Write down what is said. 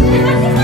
Yeah.